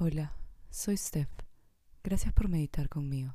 Hola, soy Steph. Gracias por meditar conmigo.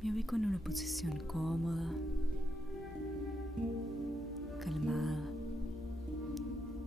Me ubico en una posición cómoda, calmada.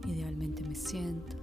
Idealmente me siento,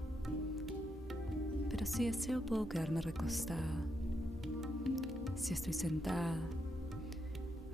pero si deseo puedo quedarme recostada. Si estoy sentada,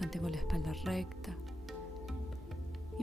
mantengo la espalda recta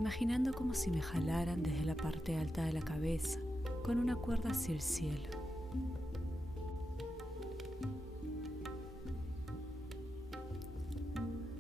imaginando como si me jalaran desde la parte alta de la cabeza con una cuerda hacia el cielo.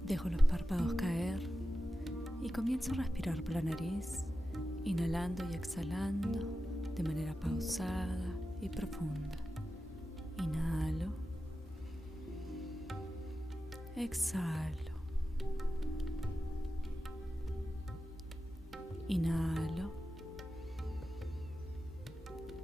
Dejo los párpados caer y comienzo a respirar por la nariz, inhalando y exhalando de manera pausada y profunda. Inhalo. Exhalo. Inhalo.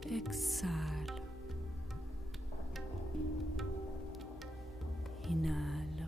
Exhalo. Inhalo.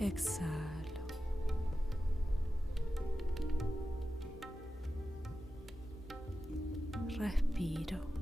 Exhalo. Respiro.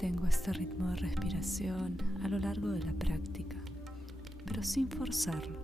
Mantengo este ritmo de respiración a lo largo de la práctica, pero sin forzarlo.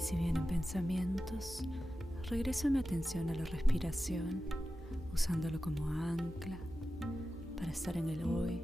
Si vienen pensamientos, regreso mi atención a la respiración, usándolo como ancla para estar en el hoy,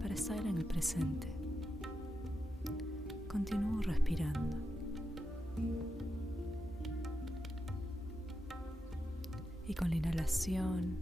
para estar en el presente. Continúo respirando. Y con la inhalación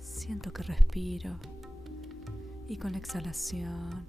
siento que respiro. Y con la exhalación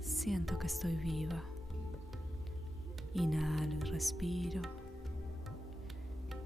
siento que estoy viva. Inhalo y respiro.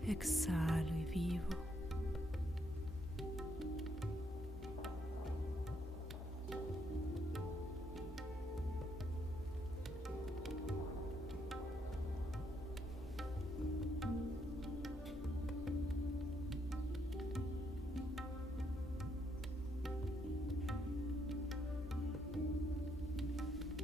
Exhalo y vivo.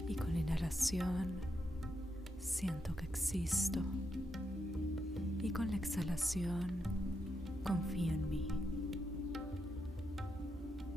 Y con la inhalación siento que existo y con la exhalación confío en mí.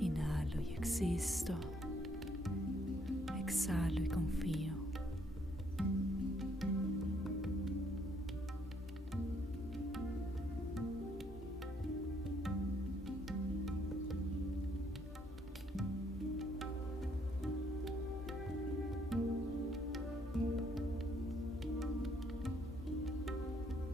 Inhalo y existo.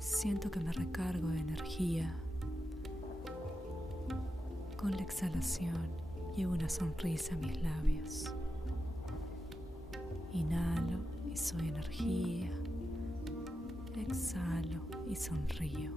Siento que me recargo de energía. Con la exhalación llevo una sonrisa a mis labios. Inhalo y soy energía. Exhalo y sonrío.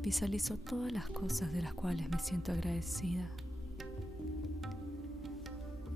visualizo todas las cosas de las cuales me siento agradecida.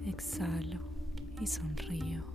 Exhalo y sonrío.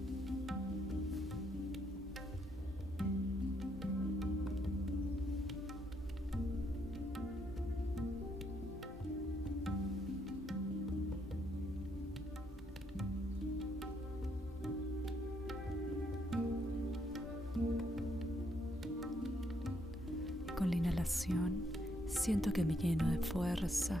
Siento que me lleno de fuerza.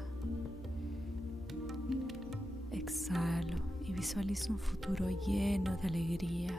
Exhalo y visualizo un futuro lleno de alegría.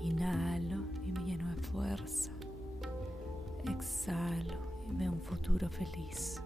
Inhalo y me lleno de fuerza. Exhalo y veo un futuro feliz.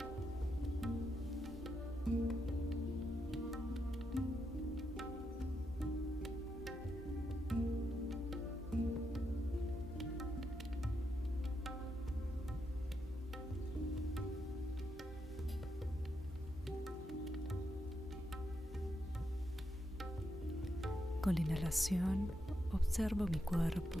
Con la inhalación observo mi cuerpo.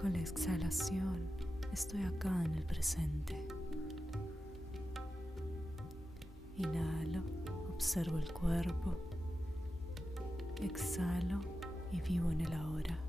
Con la exhalación estoy acá en el presente. Inhalo, observo el cuerpo. Exhalo y vivo en el ahora.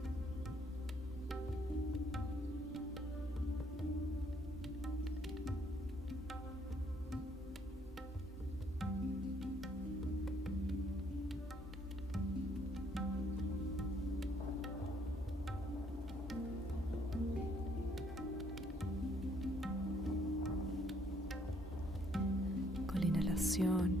Inhalación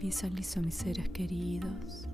visualizo a mis seres queridos.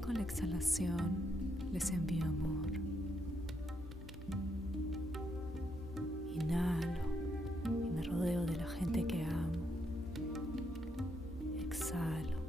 Con la exhalación les envío amor. Inhalo y me rodeo de la gente que amo. Exhalo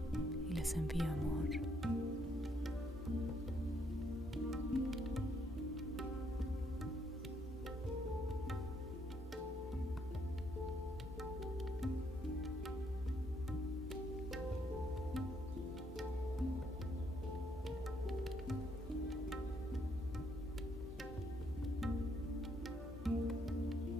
y les envío amor.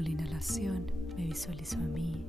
Con la inhalación me visualizo a mí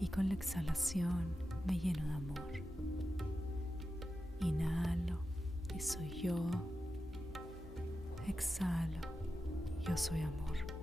y con la exhalación me lleno de amor. Inhalo y soy yo. Exhalo, yo soy amor.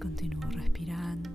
Continúo respirando,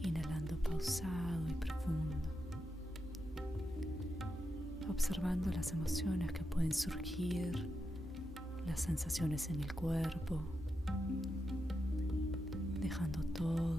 inhalando pausado y profundo, observando las emociones que pueden surgir, las sensaciones en el cuerpo, dejando todo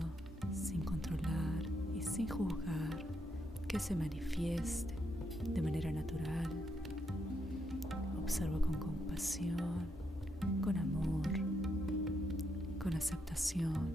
sin controlar y sin juzgar que se manifieste de manera natural. Observo con compasión, con amor, con aceptación.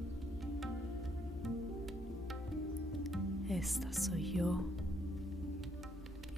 Esta soy yo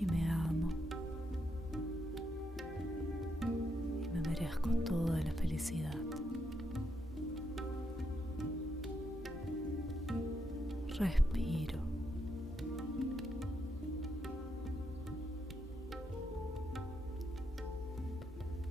y me amo y me merezco toda la felicidad. Respiro.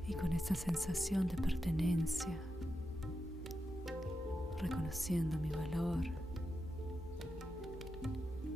Y con esa sensación de pertenencia, reconociendo mi valor,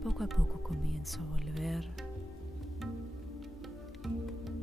poco a poco comienzo a volver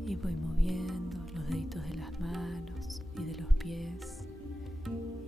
y voy moviendo los deditos de las manos y de los pies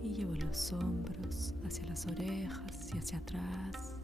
y llevo los hombros hacia las orejas y hacia atrás.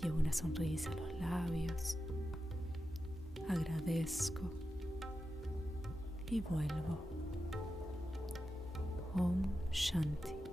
Llevo una sonrisa a los labios. Agradezco y vuelvo. Om Shanti.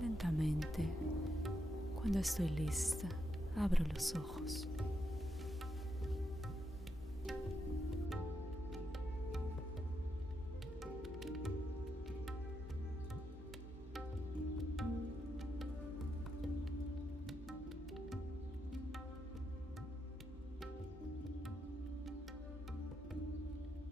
Lentamente, Cuando estoy lista, abro los ojos.